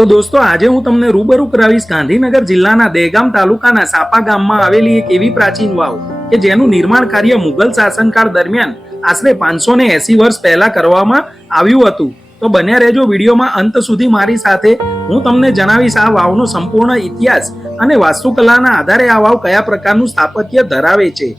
તો દોસ્તો, આજે હું તમને રૂબરૂ કરાવીશ ગાંધીનગર જિલ્લાના દહેગામ તાલુકાના સાપા ગામમાં આવેલી એક એવી પ્રાચીન વાવ કે જેનું નિર્માણ કાર્ય મુઘલ શાસનકાળ દરમિયાન આશરે પાંચસો ને એસી વર્ષ પહેલા કરવામાં આવ્યું હતું. તો બન્યા રહેજો વિડીયોમાં અંત સુધી મારી સાથે. હું તમને જણાવીશ આ વાવનો સંપૂર્ણ ઇતિહાસ અને વાસ્તુકલાના આધારે આ વાવ કયા પ્રકારનું સ્થાપત્ય ધરાવે છે.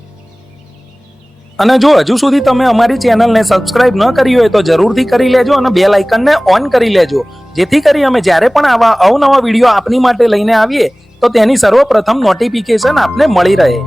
અને જો હજુ સુધી તમે અમારી ચેનલને સબસ્ક્રાઇબ ન કરી હોય તો જરૂરથી કરી લેજો અને બેલ આઇકનને ઓન કરી લેજો. જેથી કરી અમે જ્યારે પણ આવા અવનવા વીડિયો આપની માટે લઈને આવીએ, તો તેની સર્વપ્રથમ નોટિફિકેશન આપને મળી રહે.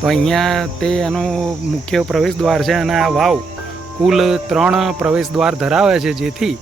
તો અહીંયા તે એનો મુખ્ય પ્રવેશ દ્વાર છે અને આ વાવ કુલ ત્રણ પ્રવેશ દ્વાર ધરાવે છે. જેથી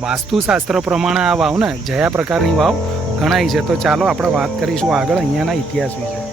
વાસ્તુશાસ્ત્ર પ્રમાણે આ વાવને જયા પ્રકારની વાવ ગણાય છે. તો ચાલો આપણે વાત કરીશું આગળ અહીંયાના ઇતિહાસ વિશે.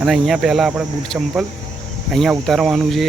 અને અહીંયા પહેલાં આપણે બૂટ ચંપલ અહીંયા ઉતારવાનું જે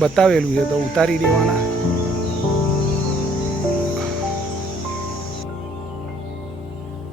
બતાવેલું છે, તો ઉતારી દેવાના.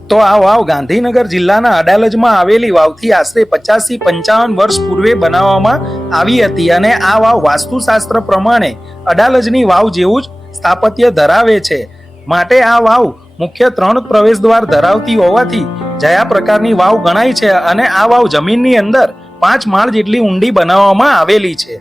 તો આ વાવ ગાંધીનગર જિલ્લાના અડાલજમાં આવેલી વાવથી આશરે પચાસથી પંચાવન વર્ષ પૂર્વે બનાવવામાં આવી હતી અને આ વાવ વાસ્તુશાસ્ત્ર પ્રમાણે અડાલજની વાવ જેવું જ સ્થાપત્ય ધરાવે છે. માટે આ વાવ મુખ્ય ત્રણ પ્રવેશ દ્વાર ધરાવતી હોવાથી જયા પ્રકારની વાવ ગણાય છે અને આ વાવ જમીનની અંદર પાંચ માળ જેટલી ઊંડી બનાવવામાં આવેલી છે.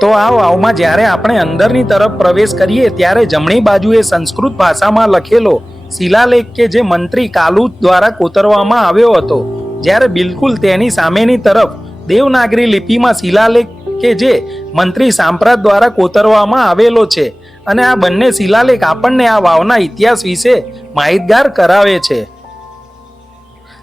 તો આ વાવમાં જ્યારે આપણે અંદરની તરફ પ્રવેશ કરીએ ત્યારે જમણી બાજુએ સંસ્કૃત ભાષામાં લખેલો શિલાલેખ કે જે મંત્રી કાલુ દ્વારા કોતરવામાં આવ્યો હતો, જ્યારે બિલકુલ તેની સામેની તરફ દેવનાગરી લિપિમાં શિલાલેખ કે જે મંત્રી સાંપ્રાત દ્વારા કોતરવામાં આવેલો છે અને આ બંને શિલાલેખ આપણને આ વાવના ઇતિહાસ વિશે માહિતગાર કરાવે છે.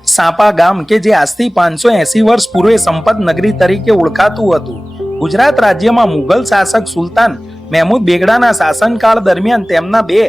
સાપા ગામ કે જે આજથી પાંચસો એસી વર્ષ પૂર્વે સંપત નગરી તરીકે ઓળખાતું હતું. ગુજરાત રાજ્યમાં મુઘલ શાસક સુલતાન મહેમૂદ બેગડાના શાસનકાળ દરમિયાન તેમના બે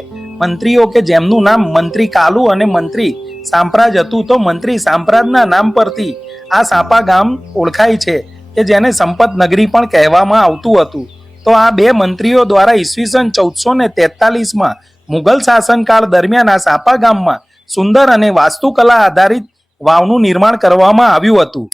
મંત્રીઓ કે જેમનું નામ મંત્રી કાલુ અને મંત્રી સાંપ્રાજ હતું તો મંત્રી સાંપ્રાજના નામ પરથી આ સાપા ગામ ઓળખાય છે કે જેને સંપત નગરી પણ કહેવામાં આવતું હતું. તો આ બે મંત્રીઓ દ્વારા ઈસવીસન ચૌદસો ને તેતાલીસમાં મુઘલ શાસનકાળ દરમિયાન આ સાપા ગામમાં સુંદર અને વાસ્તુકલા આધારિત વાવનું નિર્માણ કરવામાં આવ્યું હતું.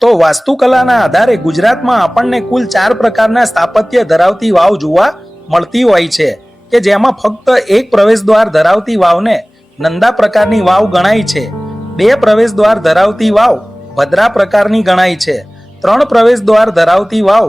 તો વાસ્તુકલાના આધારે ગુજરાતમાં આપણને કુલ ચાર પ્રકારના સ્થાપત્ય ધરાવતી વાવ જોવા મળતી હોય છે. કે જેમાં ફક્ત એક પ્રવેશ દ્વાર ધરાવતી વાવને નંદા પ્રકારની વાવ ગણાય છે. બે પ્રવેશ દ્વાર ધરાવતી વાવ ભદ્રા પ્રકારની ગણાય છે. ત્રણ પ્રવેશ દ્વાર ધરાવતી વાવ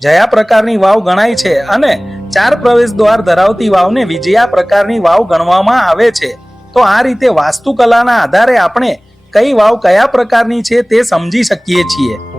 જયા પ્રકારની વાવ ગણાય છે અને ચાર પ્રવેશ દ્વાર ધરાવતી વાવને વિજયા પ્રકારની વાવ ગણવામાં આવે છે. તો આ રીતે વાસ્તુકલાના આધારે આપણે કઈ વાવ કયા પ્રકારની છે તે સમજી શકીએ છીએ.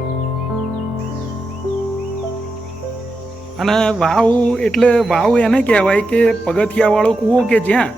અને વાવ એટલે વાવ એને કહેવાય કે પગથિયાવાળો કૂવો કે જ્યાં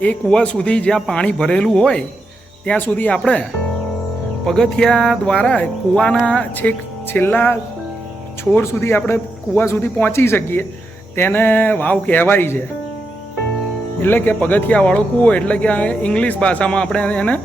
એ કૂવા સુધી જ્યાં પાણી ભરેલું હોય, ત્યાં સુધી આપણે પગથિયા દ્વારા કૂવાના છેક છેલ્લા છોર સુધી આપણે કૂવા સુધી પહોંચી શકીએ, તેને વાવ કહેવાય છે. એટલે કે પગથિયાવાળો કૂવો એટલે કે ઇંગ્લિશ ભાષામાં આપણે એને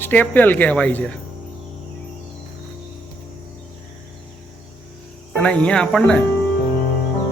સ્ટેપવેલ કહેવાય છે. અને અહીંયા આપણને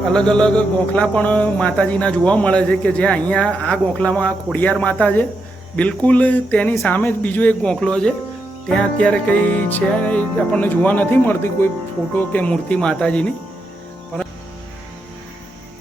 અલગ અલગ ગોખલા પણ માતાજીના જોવા મળે છે કે જ્યાં અહીંયા આ ગોખલામાં ખોડિયાર માતા છે. બિલકુલ તેની સામે જ બીજો એક ગોખલો છે. ત્યાં અત્યારે કંઈ છે આપણને જોવા નથી મળતી કોઈ ફોટો કે મૂર્તિ માતાજીની. પણ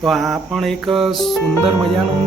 તો આ પણ એક સુંદર મજાનું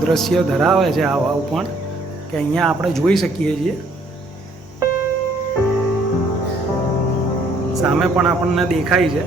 દ્રશ્ય ધરાવે છે આ વાવ પણ કે અહીંયા આપણે જોઈ શકીએ છીએ. સામે પણ આપણને દેખાય છે.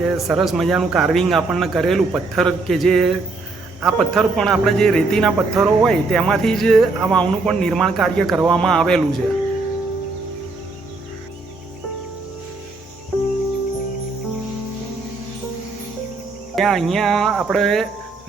કે સરસ મજાનું કાર્વિંગ આપણને કરેલું પથ્થર કે જે આ પથ્થર પણ આપણે જે રેતીના પથ્થરો હોય તેમાંથી જ આ વાવનું પણ નિર્માણ કાર્ય કરવામાં આવેલું છે. ત્યાં અહીંયા આપણે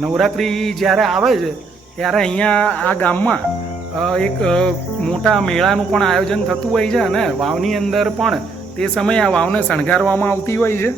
નવરાત્રિ જ્યારે આવે છે, ત્યારે અહીંયા આ ગામમાં એક મોટા મેળાનું પણ આયોજન થતું હોય છે અને વાવની અંદર પણ તે સમયે આ વાવને શણગારવામાં આવતી હોય છે.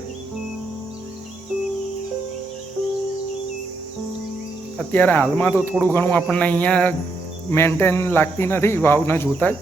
અત્યારે હાલમાં તો થોડું ઘણું આપણને અહીંયા મેન્ટેન લાગતી નથી વાવને જોતા જ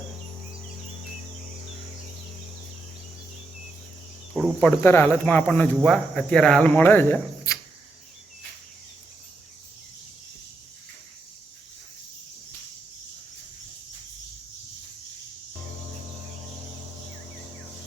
થોડું પડતર હાલતમાં આપણને જોવા અત્યારે હાલ મળે છે.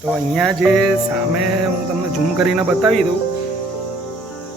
તો અહીંયા જે સામે હું તમને ઝૂમ કરીને બતાવી દઉં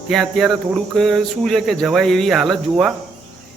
ત્યાં અત્યારે થોડુંક, શું છે કે જવાય એવી હાલત જોવા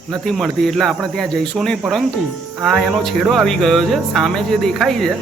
નથી મળતી. એટલે આપણે ત્યાં જઈશું નહીં, પરંતુ આ એનો છેડો આવી ગયો છે. સામે જે દેખાય છે,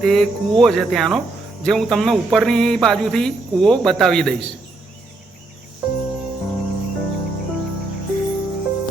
તે કૂવો છે ત્યાંનો, જે હું તમને ઉપરની બાજુથી કૂવો બતાવી દઈશ.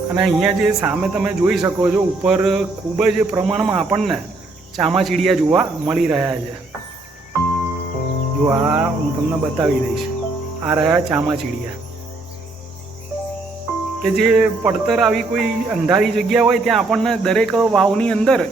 અને અહીંયા જે સામે તમે જોઈ શકો છો, ઉપર ખૂબ જ પ્રમાણમાં આપણને ચામાચીડિયા જોવા મળી રહ્યા છે. જો આ હું તમને બતાવી દઈશ. આ રહ્યા ચામાચીડિયા. કે જે પડતર આવી કોઈ અંધારી જગ્યા હોય ત્યાં આપણને દરેક વાવની અંદર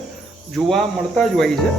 જોવા મળતા જ હોય છે.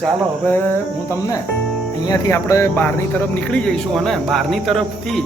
ચાલો હવે હું તમને અહીંયાથી આપણે બહારની તરફ નીકળી જઈશું અને બહારની તરફથી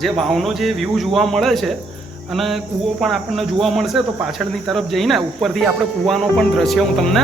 જે વાવનો જે વ્યૂ જોવા મળે છે અને કૂવો પણ આપણને જોવા મળશે તો પાછળની તરફ જઈને ઉપરથી આપણે કૂવાનો પણ દ્રશ્ય હું તમને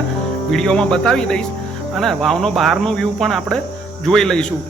વિડીયોમાં બતાવી દઈશ અને વાવનો બહારનો વ્યૂ પણ આપણે જોઈ લઈશું.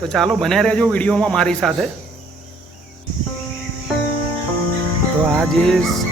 તો ચાલો બને રહેજો વિડીયોમાં મારી સાથે. તો આ જે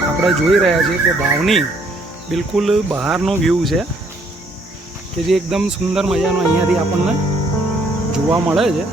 આપણે જોઈ રહ્યા છીએ કે વાવની બિલકુલ બહારનો વ્યૂ છે, કે જે એકદમ સુંદર મજાનો અહીંયાથી આપણને જોવા મળે છે.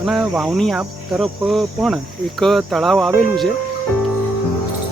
અને વાવની આ તરફ પણ એક તળાવ આવેલું છે,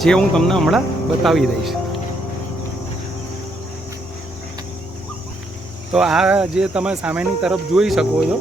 જે હું તમને હમણાં બતાવી દઈશ. તો આ જે તમે સામેની તરફ જોઈ શકો છો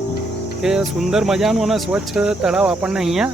કે સુંદર મજાનું અને સ્વચ્છ તળાવ આપણને અહીંયા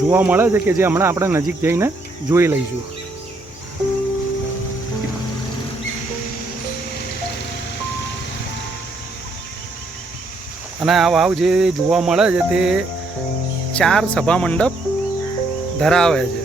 જોવા મળે છે કે જે હમણાં આપણે નજીક જઈને જોઈ લઈશું. અને આ વાવ જે જોવા મળે છે તે ચાર સભા મંડપ ધરાવે છે.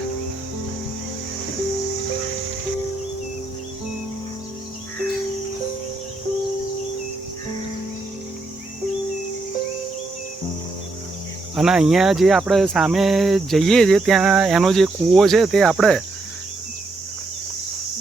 અને અહીંયા જે આપણે સામે જઈએ છીએ, ત્યાં એનો જે કૂવો છે તે આપણે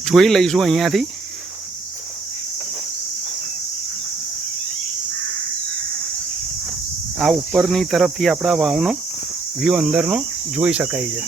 જોઈ લઈશું અહીંયાથી. આ ઉપરની તરફથી આપણા વાવનો વ્યૂ અંદરનો જોઈ શકાય છે.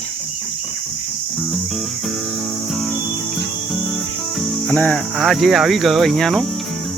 અને આ જે આવી ગયો અહીંયાનો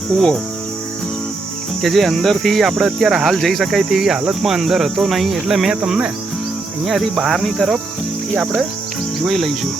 કૂવો, કે જે અંદરથી આપણે અત્યારે હાલ જઈ શકાય તેવી હાલતમાં અંદર હતો નહીં, એટલે મેં તમને અહીંયાથી બહારની તરફથી આપણે જોઈ લઈશું.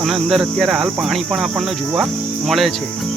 અને અંદર અત્યારે હાલ પાણી પણ આપણને જોવા મળે છે.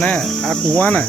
અને આ કૂવાને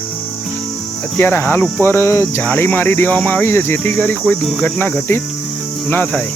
અત્યારે હાલ ઉપર જાળી મારી દેવામાં આવી છે, જેથી કરી કોઈ દુર્ઘટના ઘટિત ન થાય.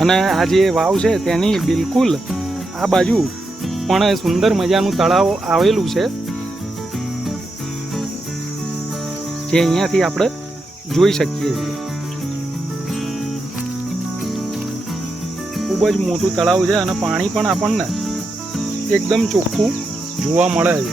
અને આ જે વાવ છે, તેની બિલકુલ આ બાજુ પણ સુંદર મજાનું તળાવ આવેલું છે, જે અહીંયાથી આપણે જોઈ શકીએ છીએ. ખૂબ જ મોટું તળાવ છે અને પાણી પણ આપણને એકદમ ચોખ્ખું જોવા મળે છે.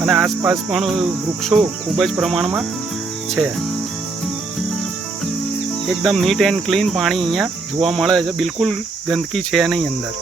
અને આસપાસ પણ વૃક્ષો ખૂબ જ પ્રમાણમાં છે. એકદમ નીટ એન્ડ ક્લીન પાણી અહીંયા જોવા મળે છે. બિલકુલ ગંદકી છે નહીં અંદર.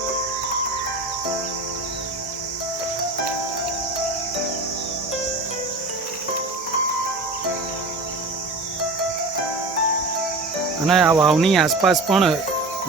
અને આ વાવની આસપાસ પણ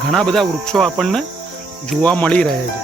ઘણા બધા વૃક્ષો આપણને જોવા મળી રહે છે.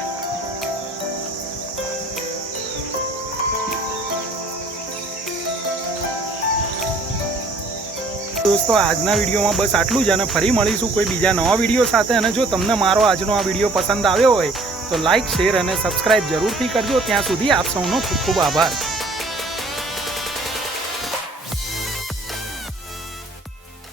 દોસ્તો, આજના વિડીયોમાં બસ આટલું જ અને ફરી મળીશું કોઈ બીજા નવા વીડિયો સાથે. અને જો તમને મારો આજનો આ વીડિયો પસંદ આવ્યો હોય, તો લાઇક શેર અને સબસ્ક્રાઇબ જરૂરથી કરજો. ત્યાં સુધી આપ સૌનો ખૂબ ખૂબ આભાર.